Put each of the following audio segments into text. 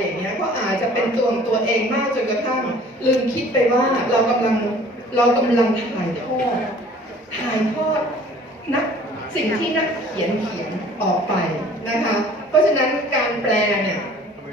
อย่างเงี้ยก็อาจจะเป็นตัวของตัวเองมากจนกระทั่ง ลืมคิดไปว่าเรากำลังเรากำลังถ่ายทอดถ่ายทอดนักสิ่งที่นักเขียนเขียนออกไปนะคะ เพราะฉะนั้นการแปลเนี่ย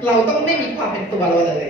เราต้องไม่มีความเป็นตัวเราเลย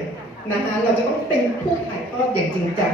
นะคะเราจะต้องเป็นผู้ถ่ายทอดอย่างจริงจัง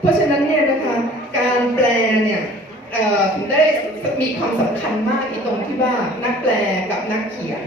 เพราะฉะนั้นเนี่ยนะคะการแปลเนี่ยได้มีความสำคัญมากที่ตรงที่ว่านักแปลกับนักเขียน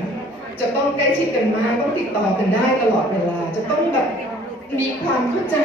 จะต้องใกล้ชิดกันมากต้องติดต่อกันได้ตลอดเวลา จะต้องแบบมีความเข้าใจ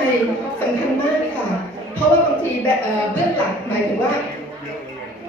สำคัญมากค่ะ เพราะว่าบางทีแบบเบื้องหลังหมายถึงว่า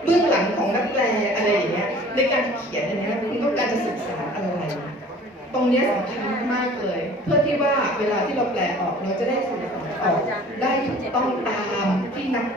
เบื้องหลังของนักแปลอะไรอย่างเงี้ยในการเขียนอันนี้คุณต้องการจะศึกษาอะไร ตรงนี้สำคัญมากเลย เพื่อที่ว่าเวลาที่เราแปลออกเราจะได้สื่อสารออกได้ถูกต้องตามที่นัก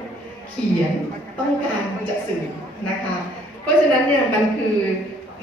เขียนต้องการจะสื่อนะคะ เพราะฉะนั้นเนี่ยมันคือ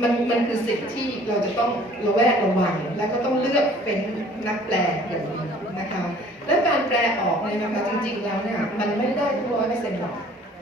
มันมันคือสิ่งที่เราจะต้องระแวดระวัง แล้วก็ต้องเลือกเป็นนักแปลอย่างดีนะคะและการแปลออกเนี่ยนะคะจริง ๆ แล้วเนี่ยมันไม่ได้ทุกร้อยเปอร์เซ็นต์หรอก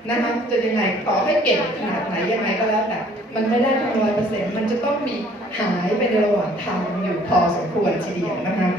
นะคะจะยังไงต่อให้เก่งขนาดไหนยังไงก็แล้วแต่มันไม่ได้ทั้งร้อยเปอร์เซ็นต์มันจะต้องมีหายไปในระหว่างทางอยู่พอสมควรทีเดียวนะคะ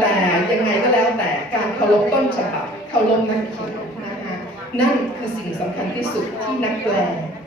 แต่ยังไงก็แล้วแต่การเคารพต้นฉบับเคารพนักเขียนนะคะนั่นคือสิ่งสำคัญที่สุดที่นักแปล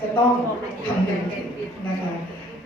จะต้องทำเป็นนะคะ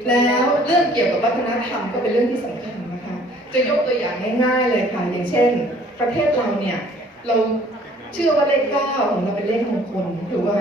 แล้วเรื่องเกี่ยวกับวัฒนธรรมก็เป็นเรื่องที่สำคัญนะคะ จะยกตัวอย่างง่ายๆเลยค่ะอย่างเช่น ประเทศเราเนี่ยเราเชื่อว่าเลขเก้าของเราเป็นเลขมงคลถูกไหม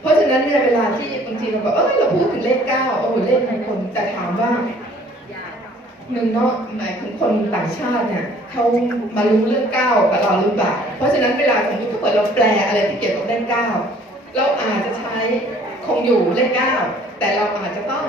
เพราะฉะนั้นเนี่ยเวลาที่บางทีเราบอกเออเราพูดถึงเลขเก้าโอ้โหเลขมงคลแต่ถามว่าหนึ่งเนาะหมายถึงคนต่างชาติเนี่ยเขามารู้เรื่องเก้ากับเราหรือเปล่าเพราะฉะนั้นเวลาสมมติถ้าเกิดเราแปลอะไรที่เกี่ยวกับเลขเก้าเราอาจจะใช้ คงอยู่เลขเก้าแต่เราอาจจะต้อง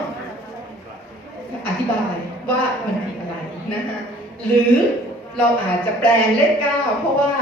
อธิบายว่ามันคืออะไรนะคะหรือเราอาจจะแปลงเลขเก้าเพราะว่า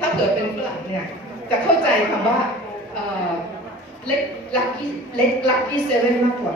ถ้าเกิดเป็นฝรั่งเนี่ยจะเข้าใจคำว่าเล็กลัคกี้เล็กลัคกี้เซเว่นมากกว่า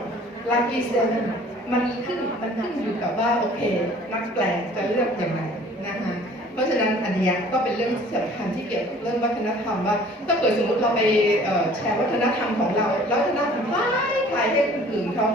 ลัคกี้เซเว่นมันขึ้นมันขึ้นอยู่กับว่าโอเค นักแปลจะเลือกยังไงนะคะ เพราะฉะนั้นอันเนี้ยก็เป็นเรื่องสำคัญที่เกี่ยวกับเรื่องวัฒนธรรมว่าถ้าเกิดสมมติเราไปแชร์วัฒนธรรมของเราแล้ววัฒนธรรมคล้ายคล้ายให้คนอื่นเขา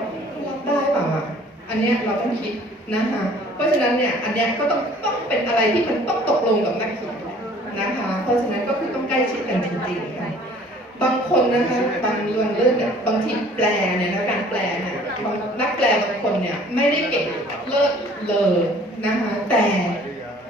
รับได้เปล่าอะอันเนี้ยเราต้องคิดนะคะเพราะฉะนั้นเนี่ยอันเนี้ยก็ต้องต้องเป็นอะไรที่มันต้องตกลงกับนักเขียนนะคะ เพราะฉะนั้นก็คือต้องใกล้ชิดกันจริงๆค่ะบางคนนะคะบางเรื่องเรื่องเนี่ยบางทีแปลเนี่ยนะการแปลเนี่ยบางนักแปลบางคนเนี่ยไม่ได้เก่งเลิศเลยนะคะ แต่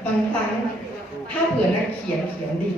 บางครั้งถ้าเผื่อนัก เขียนดี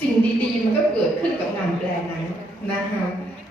สิ่งดีๆ มันก็เกิดขึ้นกับงานแปลนั้นนะคะ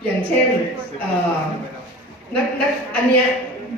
อย่างเช่นนักนักอันเนี้ย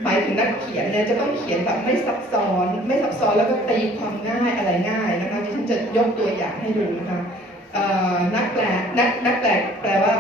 หมายถึงนักเขียนเนี่ยจะต้องเขียนแบบไม่ซับซ้อน ไม่ซับซ้อนแล้วก็ตีความง่ายอะไรง่ายนะคะที่ฉันจะยกตัวอย่างให้ดูนะคะนักแปลนักนักแปลแปลว่า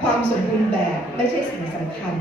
ความสมบูรณ์แบบไม่ใช่สิ่งสำคัญ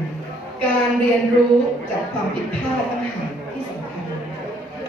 การเรียนรู้จากความผิดพลาดต่างหากที่สำคัญ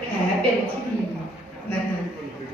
แผลเป็นที่ดี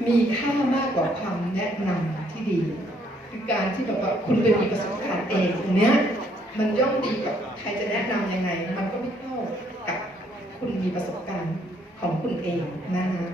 มีค่ามากกว่าคำแนะนำที่ดีคือการที่แบบว่าคุณไปมีประสบการณ์เองตรงเนี้ยมันย่อมดีกับใครจะแนะนำยังไง มันก็ไม่เท่ากับคุณมีประสบการณ์ของคุณเองนะคะ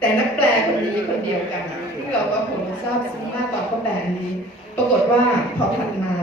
แต่นักแปลคนนี้คนเดียวกันที่เราก็ผมทราบซึ้งมากตอนเขาแปลนี้ ปรากฏว่าพอถัดมา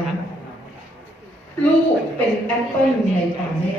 ลูกเป็นแอปเปิลในตาแม่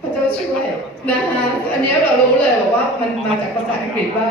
พระเจ้าช่วยนะคะอันนี้เรารู้เลยบอกว่ามันมาจากภาษาอังกฤษว่า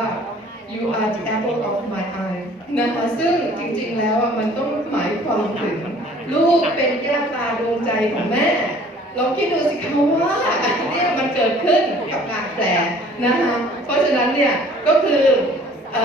you are the apple of my eye นะคะซึ่งจริงๆแล้วอะมันต้องหมายความถึง ลูกเป็นแก้วตาดวงใจของแม่เราคิดดูสิคะว่าอันเนี้ยมันเกิดขึ้นกับการแปลนะคะเพราะฉะนั้นเนี่ยก็คืออ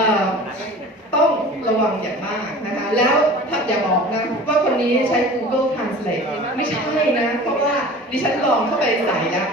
ต้องระวังอย่างมากนะคะ แล้วถ้าอย่าบอกนะว่าคนนี้ใช้ Google Translate ไม่ใช่นะ เพราะว่าดิฉันลองเข้าไปใส่แล้ว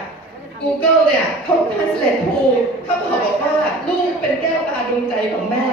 Google เนี่ยเขา translate ถูกเขาบอกบอกว่าลูกเป็นแก้วตาดวงใจของแม่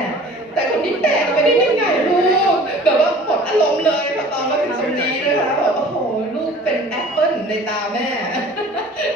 แต่คนนี้แปลไปได้ยังไงลูกแบบว่าหมดอารมณ์เลยพอตอนมาถึงตรงนี้นะคะบอกโอ้โหลูกเป็นแอปเปิลในตาแม่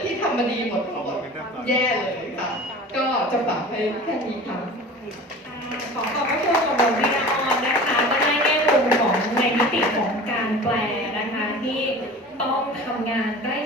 ที่ทำมาดีหมดทั้งหมดแย่เลยค่ะ ก็จะฝากให้แค่นี้ค่ะขอขอบพระคุณกับหลวงพี่ละออนนะคะก็ได้แง่มุมของในมิติของการแปลนะคะที่ต้องทำงานใกล้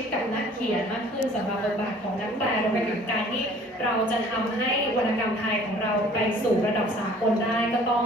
ดกับนักเขียนมากขึ้นสำหรับบทบาทของนักแปลรวมไปถึงการที่เราจะทำให้วรรณกรรมไทยของเราไปสู่ระดับสากลได้ก็ต้อง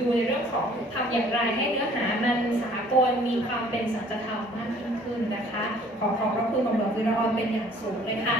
ดูในเรื่องของทำอย่างไรให้เนื้อหามันสากลมีความเป็นสัจธรรมมากขึ้นนะคะ ขอขอบพระคุณขอมหลวงวิรออนเป็นอย่างสูงเลยค่ะ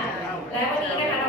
และวันนี้นะคะ